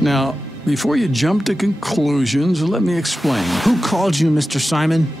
Now, before you jump to conclusions, let me explain. Who called you, Mr. Simon?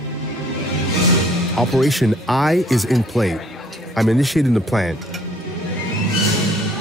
Operation I is in play. I'm initiating the plan.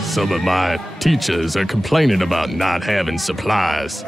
Some of my teachers are complaining about not having supplies.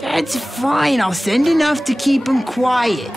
That's fine. I'll send enough to keep them quiet.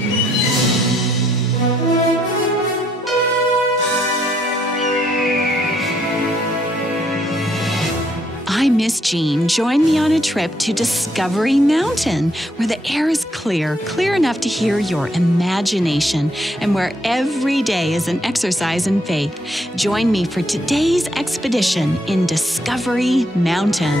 Miss Jean. Join me on a trip to Discovery Mountain, where the air is clear, clear enough to hear your imagination, and where every day is an exercise in faith. Join me for today's expedition in Discovery Mountain.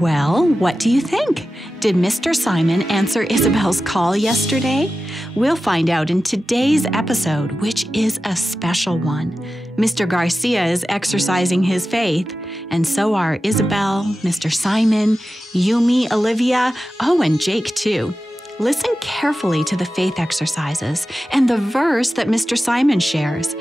Well, what do you think? Did Mr. Simon answer Isabel's call yesterday? We'll find out in today's episode, which is a special one. Mr. Garcia is exercising his faith, and so are Isabel, Mr. Simon, Yumi, Olivia, oh, and Jake, too. Listen carefully to the faith exercises and the verse that Mr. Simon shares.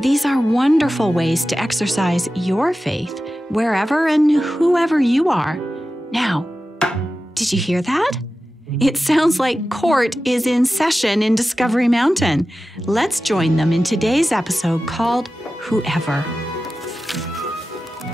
These are wonderful ways to exercise your faith wherever and whoever you are. Now, did you hear that? It sounds like court is in session in Discovery Mountain. Let's join them in today's episode called Whoever.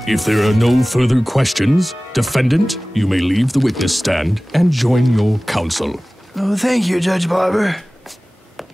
If there are no further questions, defendant, you may leave the witness stand and join your counsel. Oh, thank you, Judge Barber.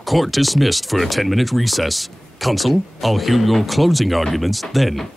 Court dismissed for a 10 minute recess. Counsel, I'll hear your closing arguments then.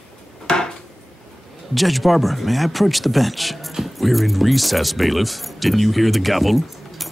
Judge Barber, may I approach the bench? We're in recess, bailiff. Didn't you hear the gavel?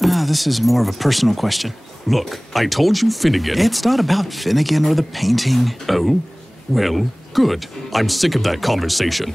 Ah, this is more of a personal question. Look, I told you Finnegan. It's not about Finnegan or the painting. Oh? Well, good. I'm sick of that conversation.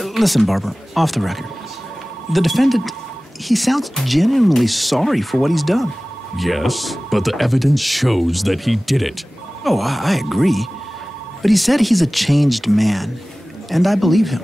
Listen, Barber, off the record. The defendant, he sounds genuinely sorry for what he's done. Yes, but the evidence shows that he did it. Oh, I, I agree. But he said he's a changed man, and I believe him.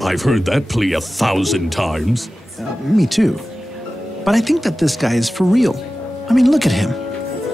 I've heard that plea a thousand times. Uh, me too. But I think that this guy is for real. I mean, look at him.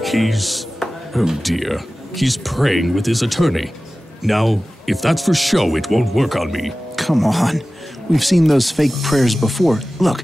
He's. Oh dear. He's praying with his attorney. Now, if that's for show, it won't work on me. Come on. We've seen those fake prayers before. Look,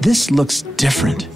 this looks different.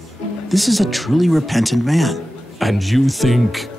This is a truly repentant man. And you think.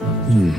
Hmm.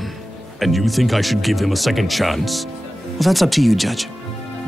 And you think I should give him a second chance? Well, that's up to you, Judge.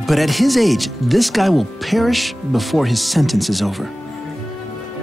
But at his age, this guy will perish before his sentence is over.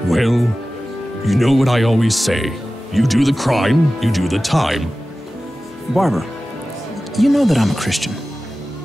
Well, you know what I always say you do the crime, you do the time. Barber, you know that I'm a Christian.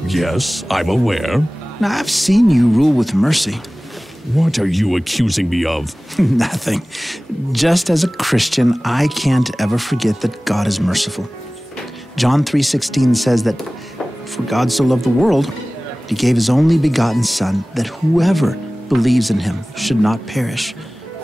Yes, I'm aware. Now, I've seen you rule with mercy. What are you accusing me of? Nothing. Just as a Christian, I can't ever forget that God is merciful. John 3:16 says that for God so loved the world, he gave his only begotten son that whoever believes in him should not perish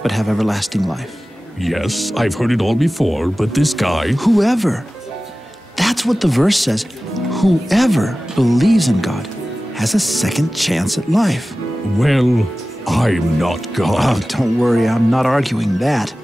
but have everlasting life. Yes, I've heard it all before, but this guy. Whoever. That's what the verse says. Whoever believes in God has a second chance at life. Well, I'm not God. Oh, don't worry, I'm not arguing that.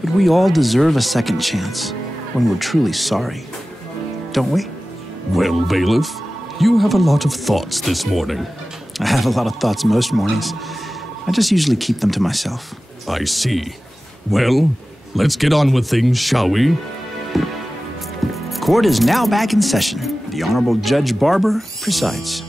But we all deserve a second chance when we're truly sorry. Don't we? Well, bailiff, you have a lot of thoughts this morning. I have a lot of thoughts most mornings. I just usually keep them to myself. I see. Well, let's get on with things, shall we? Court is now back in session. The Honorable Judge Barber presides.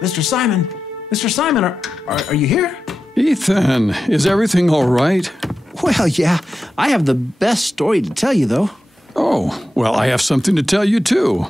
Mr. Simon, Mr. Simon, are, are, are you here? Ethan, is everything all right? Well, yeah, I have the best story to tell you, though. Oh, well, I have something to tell you, too.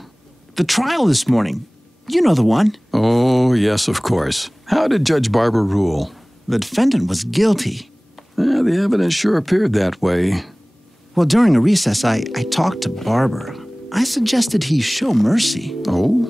The trial this morning. You know the one. Oh, yes, of course. How did Judge Barber rule? The defendant was guilty. Eh, the evidence sure appeared that way. Well, during a recess, I, I talked to Barber. I suggested he show mercy. Oh?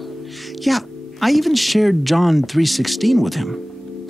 Yeah, I even shared John 3.16 with him.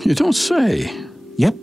You don't say. Yep.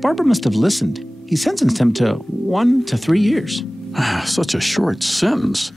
Barber must have listened. He sentenced him to one to three years. Ah, Such a short sentence.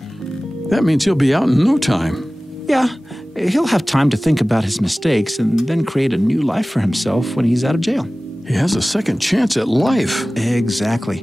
That means he'll be out in no time. Yeah, he'll have time to think about his mistakes and then create a new life for himself when he's out of jail. He has a second chance at life. Exactly.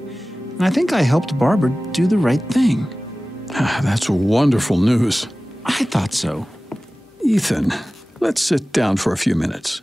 And I think I helped Barber do the right thing. Ah, That's wonderful news. I thought so. Ethan, let's sit down for a few minutes.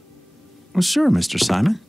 Well, sure, Mr. Simon.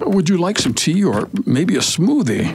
Would you like some tea or maybe a smoothie?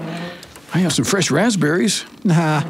I have some fresh raspberries. Nah,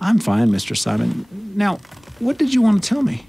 I'm fine, Mr. Simon. Now, what did you want to tell me?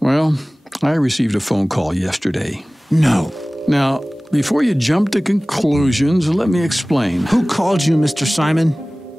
Well, I received a phone call yesterday. No. Now, before you jump to conclusions, let me explain. Who called you, Mr. Simon?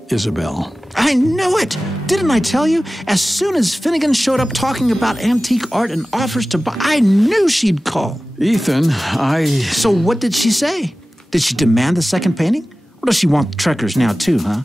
Isabel. I knew it! Didn't I tell you? As soon as Finnegan showed up talking about antique art and offers to buy, I knew she'd call. Ethan, I. So, what did she say? Did she demand the second painting? Or does she want the Trekkers now, too, huh?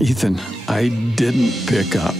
Ethan, I didn't pick up.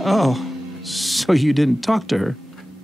Oh, so you didn't talk to her?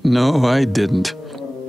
No, I didn't.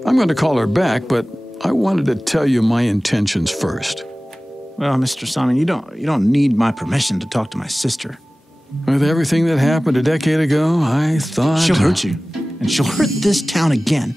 I'm going to call her back, but I wanted to tell you my intentions first. Well, Mr. Simon, you don't you don't need my permission to talk to my sister. With everything that happened a decade ago, I thought. She'll hurt you, and she'll hurt this town again.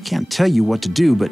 I can't tell you what to do, but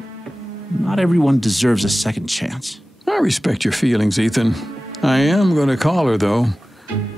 not everyone deserves a second chance. I respect your feelings, Ethan. I am going to call her, though.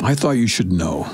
I thought you should know.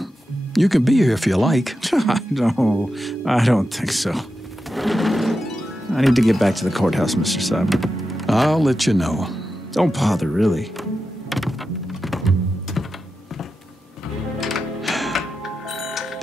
You can be here if you like. no, I don't think so. I need to get back to the courthouse, Mr. Simon. I'll let you know. Don't bother, really.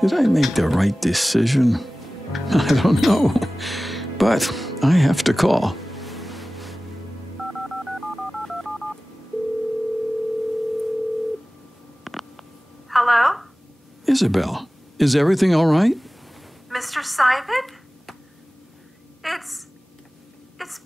Did I make the right decision? I don't know. But I have to call. Hello? Isabel, is everything all right? Mr. Simon? It's. It's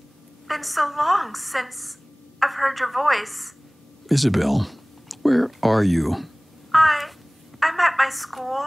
been so long since I've heard your voice. Isabel, where are you? I. I'm at my school.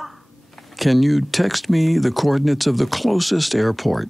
Can you text me the coordinates of the closest airport?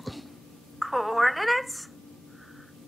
Coordinates?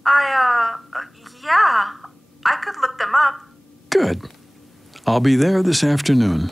I, uh. Yeah. I could look them up. Good. I'll be there this afternoon.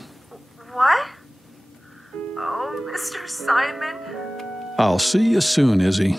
I'll see you soon, Izzy.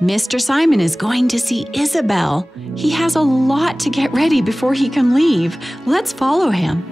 Mr. Simon is going to see Isabel. He has a lot to get ready before he can leave. Let's follow him.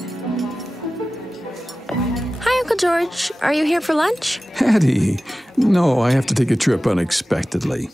Hi, Uncle George. Are you here for lunch? Hattie, no, I have to take a trip unexpectedly.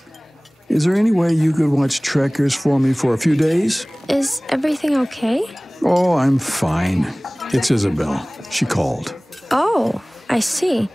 Is there any way you could watch Trekkers for me for a few days? Is everything okay? Oh, I'm fine. It's Isabel. She called. Oh, I see.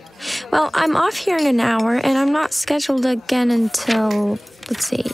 Well, I'm off here in an hour, and I'm not scheduled again until, let's see,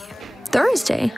Thursday.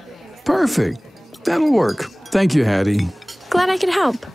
Perfect. That'll work. Thank you, Hattie. Glad I could help.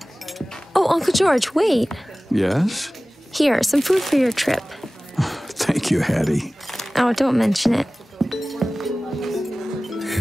Oh, Uncle George, wait. Yes? Here, some food for your trip. Thank you, Hattie. Oh, don't mention it.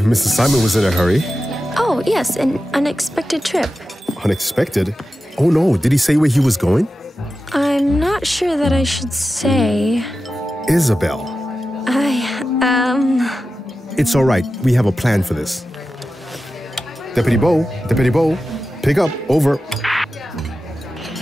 Mr. Simon was in a hurry. Oh, yes, an unexpected trip. Unexpected. Oh no, did he say where he was going? I'm not sure that I should say. Isabel. I, um. It's all right. We have a plan for this. Deputy Bo, Deputy Bo, pick up. Over.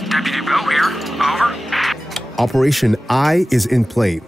Deputy Bo here. Over. Operation I is in play.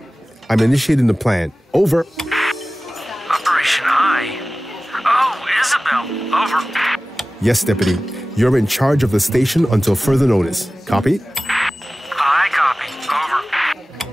I'm initiating the plan. Over. Operation I. Oh, Isabel. Over. Yes, Deputy. You're in charge of the station until further notice. Copy?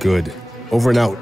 I copy. Over. Good. Over and out.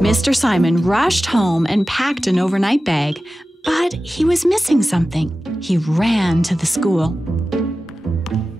Mr. Simon rushed home and packed an overnight bag, but he was missing something. He ran to the school.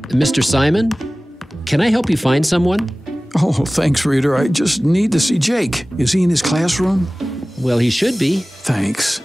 Mr. Simon, can I help you find someone? Oh, thanks, Reader. I just need to see Jake. Is he in his classroom? Well, he should be. Thanks.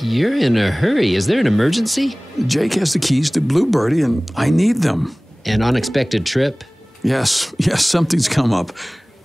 You're in a hurry. Is there an emergency? Jake has the keys to Bluebirdie, and I need them. An unexpected trip? Yes, yes, something's come up.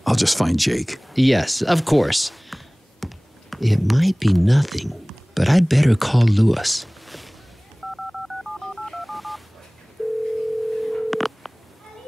I'll just find Jake. Yes, of course. It might be nothing, but I'd better call Lewis.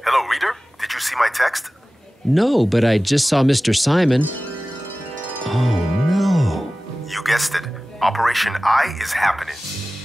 Hello, reader. Did you see my text? No, but I just saw Mr. Simon. Oh, no. You guessed it. Operation I is happening.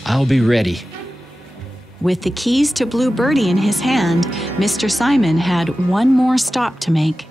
I'll be ready. With the keys to Blue Birdie in his hand, Mr. Simon had one more stop to make.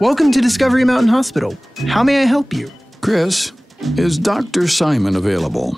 Welcome to Discovery Mountain Hospital. How may I help you? Chris, Is Dr. Simon available?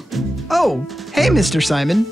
Oh, hey, Mr. Simon.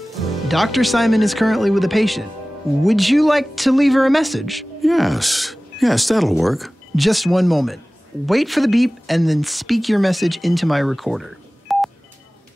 Dr. Simon is currently with a patient. Would you like to leave her a message? Yes. Yes, that'll work. Just one moment. Wait for the beep and then speak your message into my recorder.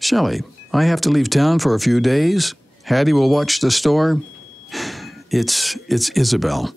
Shelley, I have to leave town for a few days. Hattie will watch the store. It's it's Isabel.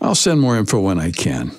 I'll send more info when I can.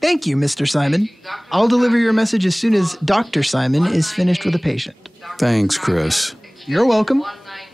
Thank you, Mr. Simon. I'll deliver your message as soon as Dr. Simon is finished with a patient. Thanks, Chris. You're welcome.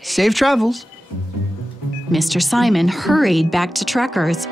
Safe travels. Mr. Simon hurried back to Trekkers.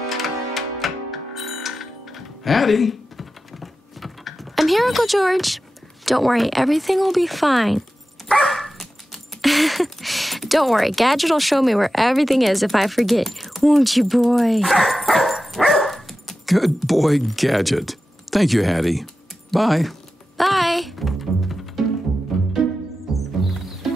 Hattie? I'm here, Uncle George. Don't worry, everything will be fine. Don't worry, Gadget will show me where everything is if I forget. Won't you, boy? Good boy, Gadget. Thank you, Hattie. Bye. Bye.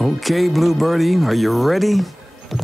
Okay, Bluebirdie, are you ready?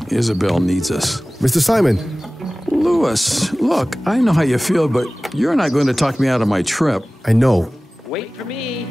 Isabel needs us. Mr. Simon. Lewis, look, I know how you feel, but you're not going to talk me out of my trip. I know. Wait for me.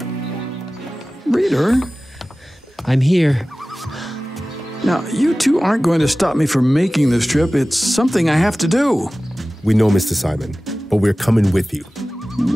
Reader? I'm here. Now, you two aren't going to stop me from making this trip. It's something I have to do. We know, Mr. Simon, but we're coming with you.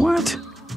What?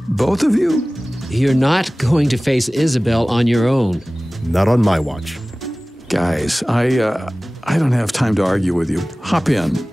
Both of you? You're not going to face Isabel on your own. Not on my watch. Guys, I uh, I don't have time to argue with you. Hop in.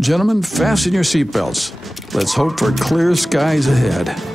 Gentlemen, fasten your seatbelts. Let's hope for clear skies ahead.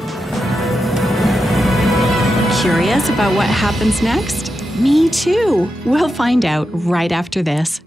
Curious about what happens next? Me too. We'll find out right after this.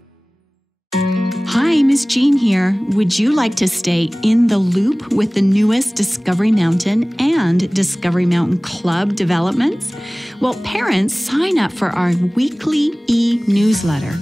Hi, Miss Jean here. Would you like to stay in the loop with the newest Discovery Mountain and Discovery Mountain Club developments? Well, parents, sign up for our weekly e-newsletter.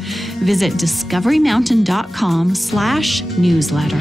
Visit discoverymountain.com slash newsletter.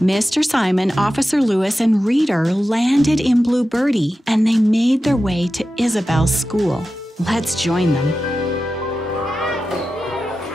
Mr. Simon, Officer Lewis, and Reader landed in Blue Birdie and they made their way to Isabel's school. Let's join them.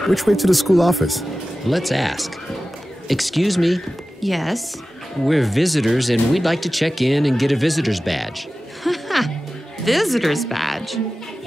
Which way to the school office? Let's ask. Excuse me, Yes. we're visitors and we'd like to check in and get a visitor's badge. Visitor's badge.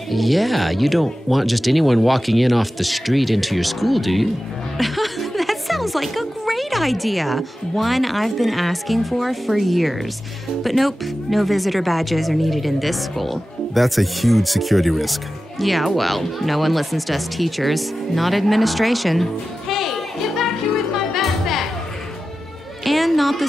Yeah, you don't want just anyone walking in off the street into your school, do you? That sounds like a great idea. One I've been asking for for years. But nope, no visitor badges are needed in this school. That's a huge security risk. Yeah, well, no one listens to us teachers, not administration, Hey, get back here with my backpack. and not the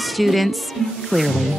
students, clearly.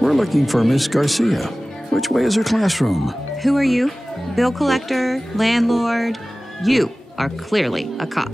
We're looking for Miss Garcia. Which way is her classroom? Who are you? Bill collector? Landlord? You are clearly a cop.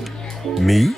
Me?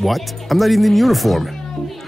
What? I'm not even in uniform.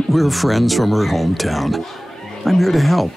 We're friends from her hometown. I'm here to help.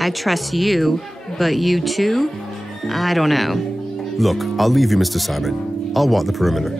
I trust you, but you too? I don't know. Look, I'll leave you, Mr. Simon. I'll walk the perimeter.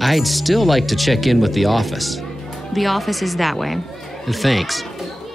I'd still like to check in with the office. The office is that way. Thanks.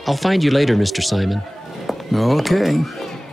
I'll find you later, Mr. Simon. Okay.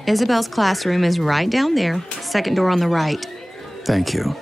Isabel's classroom is right down there, second door on the right. Thank you.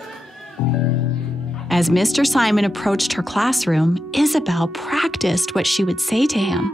As Mr. Simon approached her classroom, Isabel practiced what she would say to him.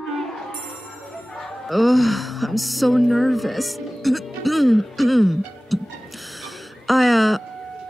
Oh, I'm so nervous. I uh,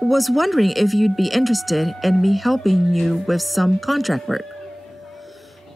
was wondering if you'd be interested in me helping you with some contract work.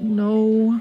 No,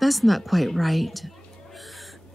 that's not quite right.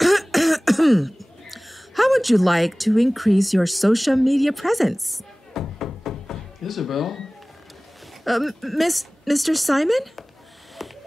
How would you like to increase your social media presence? Isabel? Um, Miss, Mr. Simon?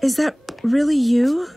Is that really you?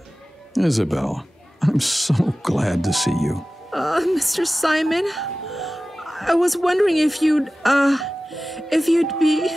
Isabel, I'm so glad to see you. Uh, Mr. Simon, I was wondering if you'd, uh, if you'd be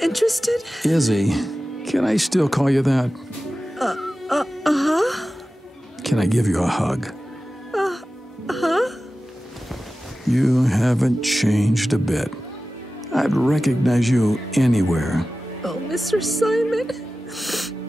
interested? Izzy, can I still call you that? Uh, uh, uh-huh, Can I give you a hug? uh, uh-huh. You haven't changed a bit. I'd recognize you anywhere. Oh, Mr. Simon,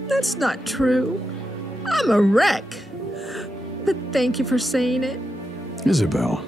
that's not true. I'm a wreck. But thank you for saying it. Isabel,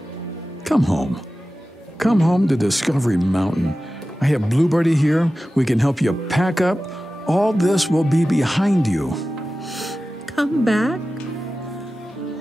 come home. Come home to Discovery Mountain. I have Bluebirdy here. We can help you pack up. All this will be behind you. come back?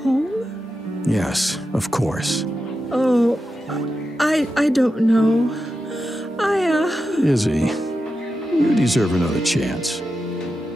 Home? Yes, of course. Oh, I I don't know. I Izzy, you deserve another chance.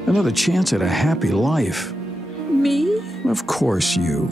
Another chance at a happy life. me? Of course, you.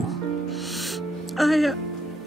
I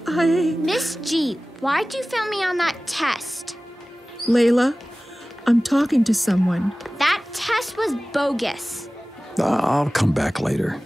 I Miss G, why'd you fail me on that test? Layla, I'm talking to someone. That test was bogus. I'll come back later.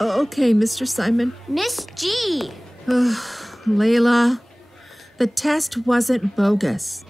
Okay, Mr. Simon. Miss G. Layla, the test wasn't bogus.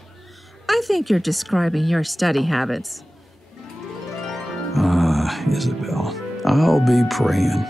I think you're describing your study habits. Ah, Isabel, I'll be praying.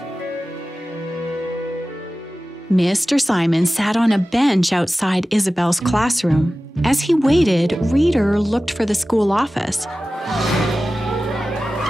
Mr. Simon sat on a bench outside Isabel's classroom. As he waited, Reader looked for the school office.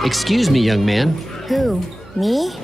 Excuse me, young man. Who? Me?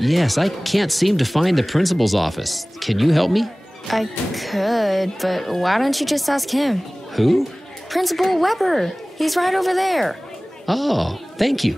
Yes, I can't seem to find the principal's office. Can you help me? I could, but why don't you just ask him? Who? Principal Weber. He's right over there. Oh, thank you.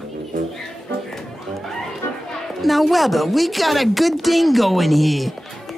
Now, Weber, we got a good thing going here.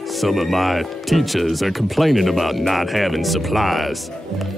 Some of my teachers are complaining about not having supplies.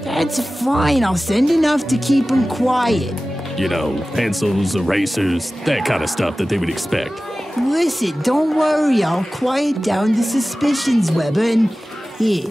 That's fine. I'll send enough to keep them quiet. You know, pencils, erasers, that kind of stuff that they would expect. Listen, don't worry. I'll quiet down the suspicions, Weber, and here.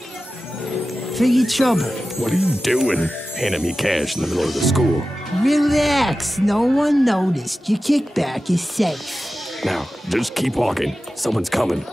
For your trouble. What are you doing? Handing me cash in the middle of the school. Relax. No one noticed. Your kickback is safe. Now, just keep walking. Someone's coming.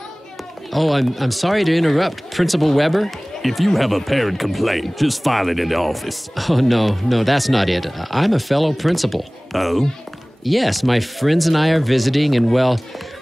Oh, I'm, I'm sorry to interrupt, Principal Weber. If you have a parent complaint, just file it in the office. Oh, no, no, that's not it. I'm a fellow principal. Oh? Yes, my friends and I are visiting, and well,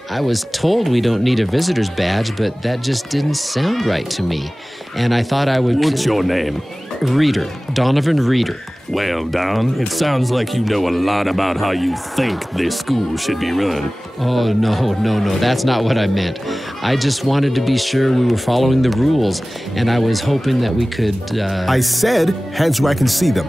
I was told we don't need a visitor's badge, but that just didn't sound right to me. And I thought I would. What's your name? Reader. Donovan Reader. Well, Don, it sounds like you know a lot about how you think this school should be run. Oh, no, no, no, that's not what I meant. I just wanted to be sure we were following the rules, and I was hoping that we could. Uh... I said, hands where I can see them.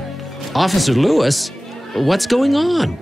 Officer Lewis, what's going on?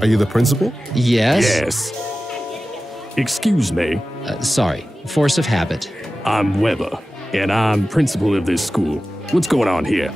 Are you the principal? Yes. Yes. Excuse me. Uh, sorry, force of habit. I'm Weber, and I'm principal of this school. What's going on here?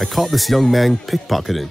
I caught this young man pickpocketing.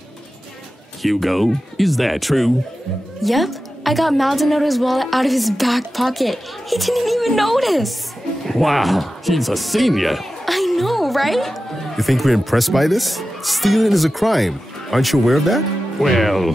Hugo, is that true? Yep. I got Maldonado's wallet out of his back pocket. He didn't even notice. Wow, he's a senior. I know, right? You think we're impressed by this? Stealing is a crime. Aren't you aware of that? Well,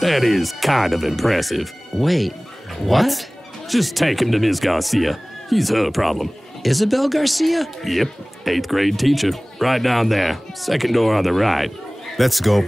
that is kind of impressive. Wait, what? Just take him to Ms. Garcia. He's her problem. Isabel Garcia? Yep, eighth grade teacher. Right down there. Second door on the right. Let's go.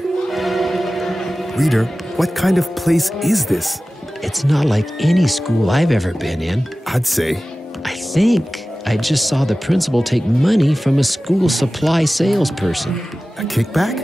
Reader, what kind of place is this? It's not like any school I've ever been in. I'd say. I think I just saw the principal take money from a school supply salesperson. A kickback?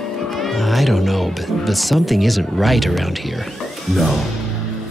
I don't know, but, but something isn't right around here. No.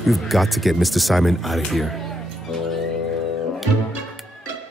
We've got to get Mr. Simon out of here.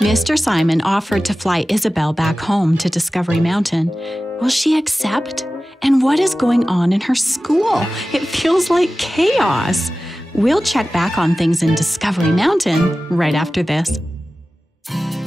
Mr. Simon offered to fly Isabel back home to Discovery Mountain. Will she accept? And what is going on in her school? It feels like chaos. We'll check back on things in Discovery Mountain right after this.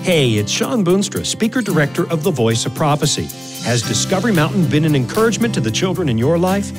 Hey, it's Shawn Boonstra, Speaker Director of The Voice of Prophecy. Has Discovery Mountain been an encouragement to the children in your life?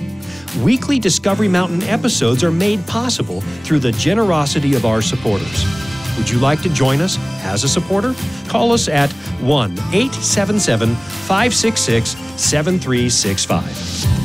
Weekly Discovery Mountain episodes are made possible through the generosity of our supporters. Would you like to join us as a supporter? Call us at 1 877 566 7365.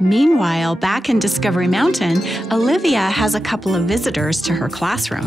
Meanwhile, back in Discovery Mountain, Olivia has a couple of visitors to her classroom.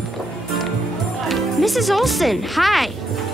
Mrs. Olson, hi.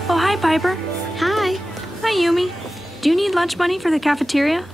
Oh, hi, Piper. Hi. Hi, Yumi. Do you need lunch money for the cafeteria?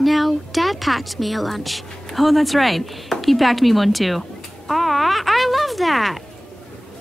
No, Dad packed me a lunch. Oh, that's right. He packed me one too. Aw, I love that.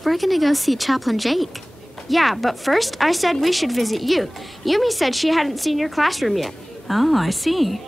We're gonna go see Chaplain Jake. Yeah, but first I said we should visit you. Yumi said she hadn't seen your classroom yet. Oh, I see.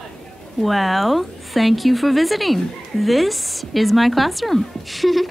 Well, thank you for visiting. This is my classroom.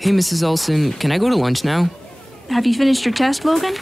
Hey, Mrs. Olson, can I go to lunch now? Have you finished your test, Logan?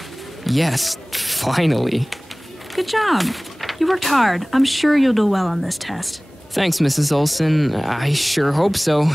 Yes, finally. Good job. You worked hard. I'm sure you'll do well on this test. Thanks, Mrs. Olson. I sure hope so.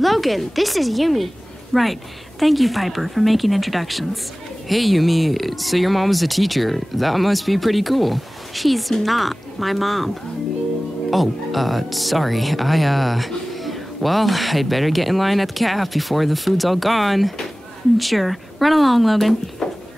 Logan, this is Yumi. Right. Thank you, Piper, for making introductions. Hey, Yumi. So your mom was a teacher. That must be pretty cool. She's not my mom. Oh, uh, sorry. I, uh. Well, I'd better get in line at the caf before the food's all gone. Sure. Run along, Logan.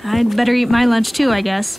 I'd better eat my lunch too, I guess.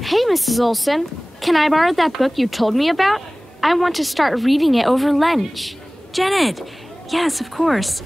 Hey, Mrs. Olson. Can I borrow that book you told me about? I want to start reading it over lunch. Janet! Yes, of course.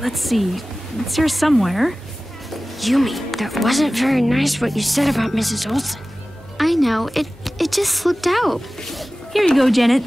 Let's see. It's here somewhere. Yumi, that wasn't very nice what you said about Mrs. Olson. I know. It it just slipped out. Here you go, Janet.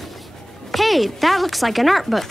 Hey, that looks like an art book.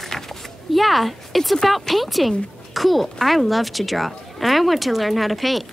Yeah, it's about painting. Cool. I love to draw, and I want to learn how to paint.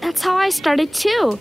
That's how I started too.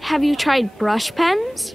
Have you tried brush pens?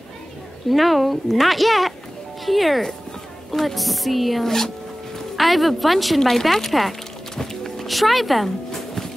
No, not yet. Here, let's see. Um, I have a bunch in my backpack. Try them.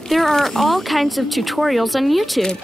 There are all kinds of tutorials on YouTube.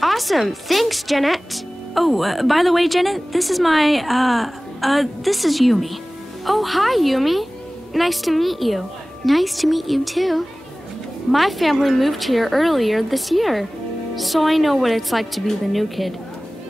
Awesome. Thanks, Janet. Oh, uh, by the way, Janet, this is my, uh, uh, this is Yumi. Oh, hi, Yumi. Nice to meet you. Nice to meet you, too. My family moved here earlier this year, so I know what it's like to be the new kid.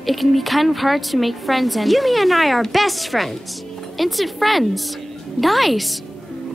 It can be kind of hard to make friends and. Yumi and I are best friends. Instant friends. Nice.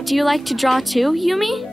Do you like to draw too, Yumi?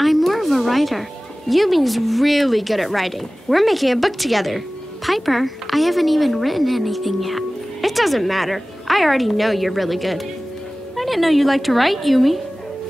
I'm more of a writer. Yumi's really good at writing. We're making a book together. Piper, I haven't even written anything yet. It doesn't matter. I already know you're really good. I didn't know you liked to write, Yumi.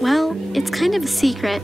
Well, it's kind of a secret.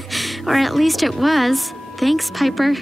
or at least it was. Thanks, Piper.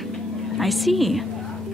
I see.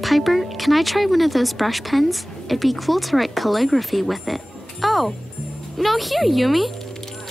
Piper, can I try one of those brush pens? It'd be cool to write calligraphy with it. Oh, no, here, Yumi.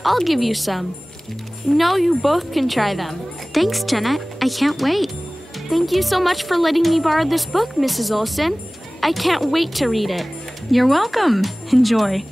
I'll give you some. No, you both can try them. Thanks, Janet. I can't wait. Thank you so much for letting me borrow this book, Mrs. Olson. I can't wait to read it. You're welcome. Enjoy.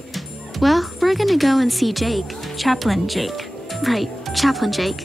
Well, we're gonna go and see Jake. Chaplain Jake. Right, Chaplain Jake.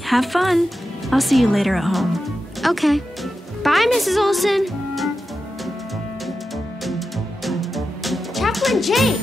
Have fun. I'll see you later at home. Okay. Bye, Mrs. Olson. Chaplain Jake.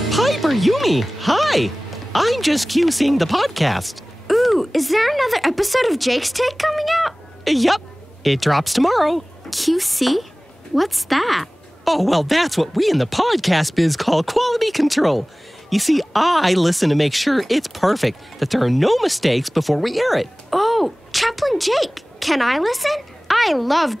Piper Yumi, hi. I'm just QCing the podcast. Ooh, is there another episode of Jake's Take coming out? Yep, it drops tomorrow. QC? What's that? Oh, well, that's what we in the podcast biz call quality control. You see, I listen to make sure it's perfect, that there are no mistakes before we air it. Oh, Chaplain Jake. Can I listen? I love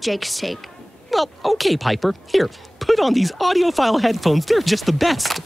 Jake's Take. Well, okay, Piper. Here, put on these audiophile headphones. They're just the best.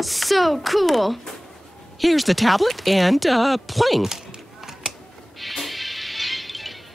So cool. Here's the tablet and uh, playing.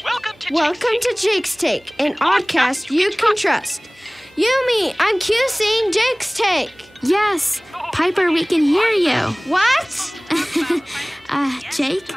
Welcome to Welcome to Jake's Take, an oddcast you can trust. Yumi, I'm QCing Jake's Take. Yes, Piper, we can hear you. What? uh, Jake,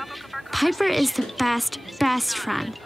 Piper is the best, best friend.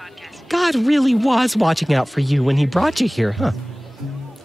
God really was watching out for you when he brought you here, huh?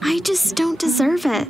I just don't deserve it.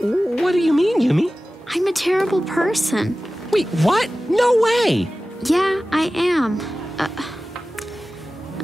What do you mean, Yumi? I'm a terrible person. Wait, what? No way! Yeah, I am. Uh,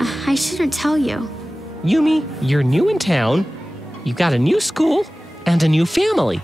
uh, I shouldn't tell you. Yumi, you're new in town, you got a new school, and a new family.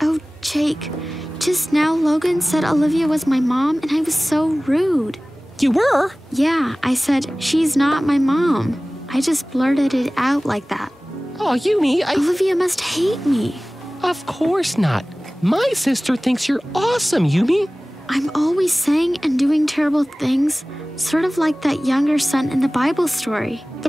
Oh, Jake, just now Logan said Olivia was my mom, and I was so rude. You were? Yeah, I said, she's not my mom. I just blurted it out like that. Oh, Yumi, I. Olivia must hate me. Of course not. My sister thinks you're awesome, Yumi. I'm always saying and doing terrible things, sort of like that younger son in the Bible story. The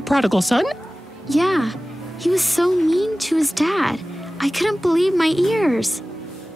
prodigal son? Yeah, he was so mean to his dad. I couldn't believe my ears.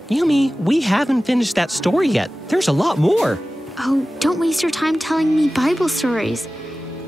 Yumi, we haven't finished that story yet. There's a lot more. Oh, don't waste your time telling me Bible stories.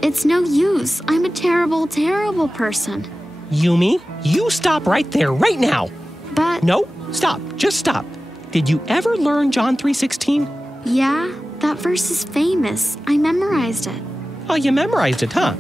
It's no use. I'm a terrible, terrible person. Yumi, you stop right there, right now. But No, stop. Just stop. Did you ever learn John 3:16? yeah, that verse is famous. I memorized it. Oh, you memorized it, huh?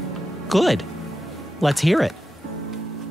Good. Let's hear it.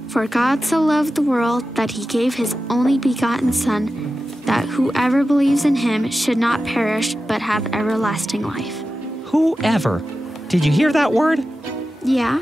For God so loved the world that he gave his only begotten Son, that whoever believes in him should not perish but have everlasting life. Whoever. Did you hear that word? Yeah,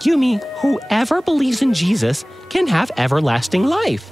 Yumi, whoever believes in Jesus can have everlasting life.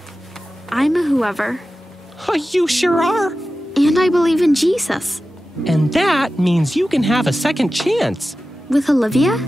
I'm a whoever. Oh, you sure are. And I believe in Jesus. And that means you can have a second chance. With Olivia?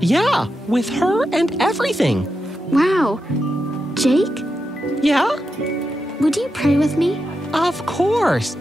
Yeah, with her and everything. Wow. Jake? Yeah? Would you pray with me? Of course.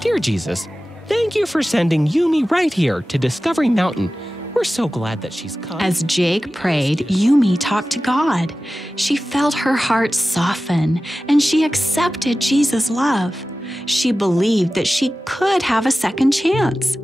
Dear Jesus, thank you for sending Yumi right here to Discovery Mountain. We're so glad that she's come. As Jake prayed, Yumi talked to God. She felt her heart soften and she accepted Jesus' love. She believed that she could have a second chance.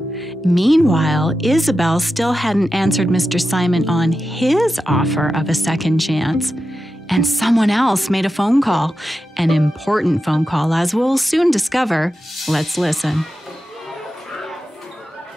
Meanwhile, Isabel still hadn't answered Mr. Simon on his offer of a second chance. And someone else made a phone call, an important phone call, as we'll soon discover. Let's listen.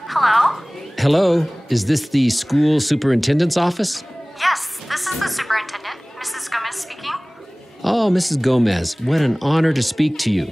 Hello? Hello, is this the school superintendent's office? Yes, this is the superintendent, Mrs. Gomez speaking. Oh, Mrs. Gomez, what an honor to speak to you.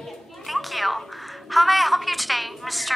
Thank you. How may I help you today, Mr.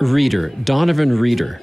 Reader, Donovan Reader.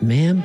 Ma'am,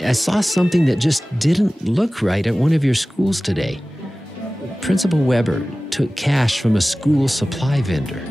I saw something that just didn't look right at one of your schools today. Principal Weber took cash from a school supply vendor.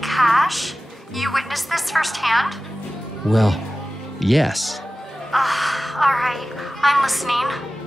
Cash? You witnessed this firsthand? Well, yes. Uh, all right, I'm listening.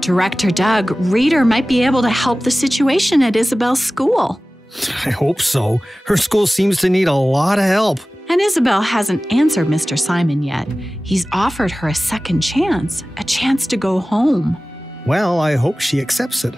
Director Doug, Reader might be able to help the situation at Isabel's school. I hope so. Her school seems to need a lot of help. And Isabel hasn't answered Mr. Simon yet. He's offered her a second chance, a chance to go home. Well, I hope she accepts it.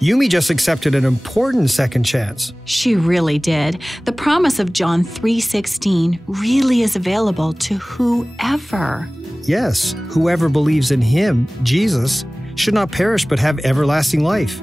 Yumi just accepted an important second chance. She really did. The promise of John 3:16 really is available to whoever. Yes, whoever believes in him, Jesus, should not perish but have everlasting life.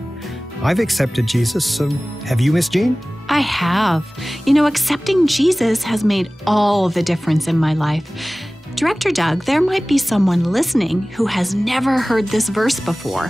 I've accepted Jesus. So have you, Miss Jean? I have. You know, accepting Jesus has made all the difference in my life. Director Doug, there might be someone listening who has never heard this verse before.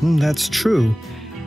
Mm, that's true.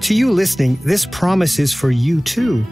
To you listening, this promise is for you too.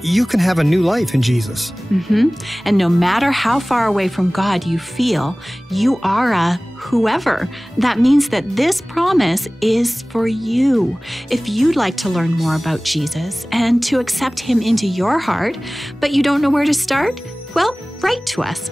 You can have a new life in Jesus. Mm-hmm. And no matter how far away from God you feel, you are a whoever. That means that this promise is for you. If you'd like to learn more about Jesus and to accept him into your heart, but you don't know where to start, well, write to us.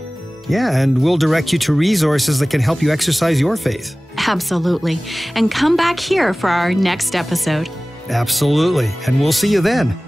Yeah, and we'll direct you to resources that can help you exercise your faith. Absolutely. And come back here for our next episode. Absolutely. And we'll see you then.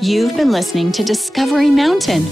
You've been listening to Discovery Mountain.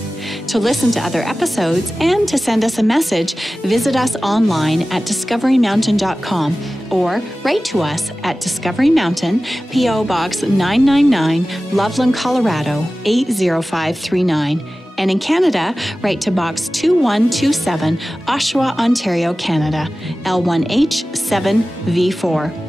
To listen to other episodes and to send us a message, visit us online at discoverymountain.com or write to us at Discovery Mountain, P.O. Box 999, Loveland, Colorado 80539. And in Canada, write to Box 2127, Oshawa, Ontario, Canada, L1H7V4.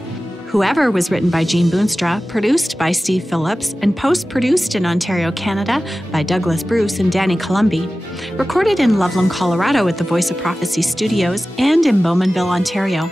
Whoever was written by Jean Boonstra, produced by Steve Phillips, and post produced in Ontario, Canada by Douglas Bruce and Danny Columbi. Recorded in Loveland, Colorado at the Voice of Prophecy Studios and in Bowmanville, Ontario.